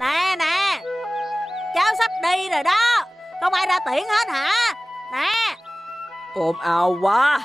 Nè nè. Cháu sắp đi rồi đó. Không ai ra tiễn hết hả? Nè. Ồn ào quá.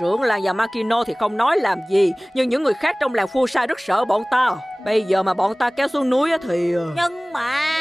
Trưởng làng và Makino thì không nói làm gì Nhưng những người khác trong làng Fusai rất sợ bọn ta. Bây giờ mà bọn ta kéo xuống núi thì ờ, Nhưng mà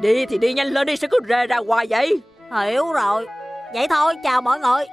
Đi thì đi nhanh lên đi Sao cứ rề ra hoài vậy? Hiểu rồi. Vậy thôi chào mọi người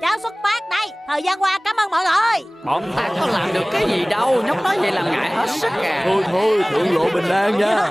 Cháu xuất phát đây. Thời gian qua cảm ơn mọi người Bọn ta có làm được cái gì đâu. Nhóc nói vậy làm ngại hết sức à. Thôi thôi thượng lộ bình an nha.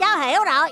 Cháu hiểu rồi.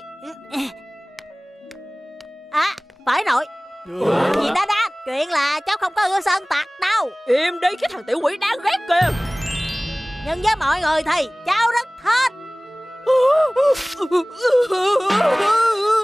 À phải rồi. Gì đó đó Chuyện là cháu không có ưa sơn tặc đâu. Im đi cái thằng tiểu quỷ đáng ghét kìa. Nhưng với mọi người thì cháu rất thích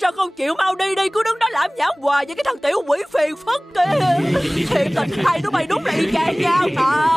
Sao không chịu mau đi đi Cứ đứng đó làm nhảm hoài với cái thằng tiểu quỷ phiền phức kìa. Thiệt tình hai đứa mày đúng là y chang nhau à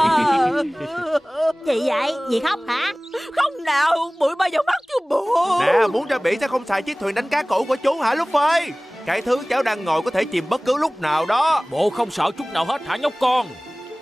Chị vậy? Gì khóc hả? Không nào Bụi bay vào mắt chứ bộ. Nè muốn ra biển sẽ không xài chiếc thuyền đánh cá cũ của chú hả Luffy? Cái thứ cháu đang ngồi có thể chìm bất cứ lúc nào đó. Bộ không sợ chút nào hết hả nhóc con?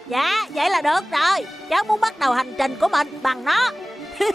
Dạ vậy là được rồi. Cháu muốn bắt đầu hành trình của mình bằng nó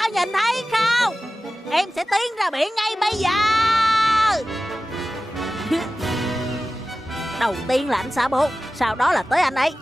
có nhìn thấy không? Em sẽ tiến ra biển ngay bây giờ. Đầu tiên là anh Sabo Sau đó là tới anh ấy.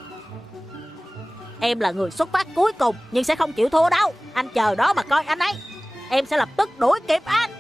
Em là người xuất phát cuối cùng Nhưng sẽ không chịu thua đâu. Anh chờ đó mà coi anh ấy. Em sẽ lập tức đuổi kịp anh.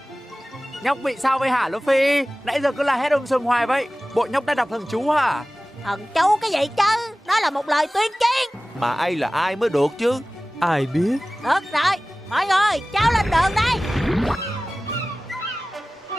Nhóc bị sao vậy hả Luffy? Nãy giờ cứ là hết ông sương hoài vậy. Bộ nhóc đã đọc thần chú hả? Thần chú cái gì chứ? Đó là một lời tuyên chiến. Mà ai là ai mới được chứ? Ai biết? Được rồi Mọi người cháu lên đường đây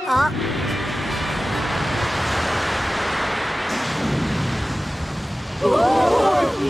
Ờ.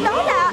Đó là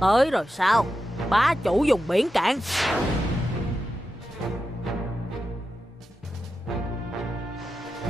Tới rồi sao? Bá chủ dùng biển cạn.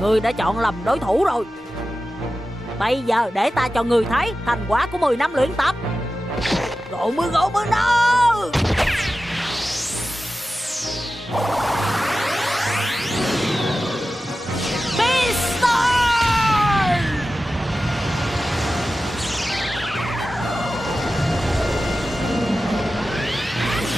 Ngươi đã chọn lầm đối thủ rồi. Bây giờ để ta cho người thấy thành quả của 10 năm luyện tập. Gỗ mưa gỗ mưa đâu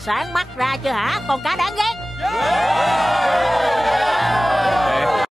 Sáng mắt ra chưa hả con cá đáng ghét? Yeah!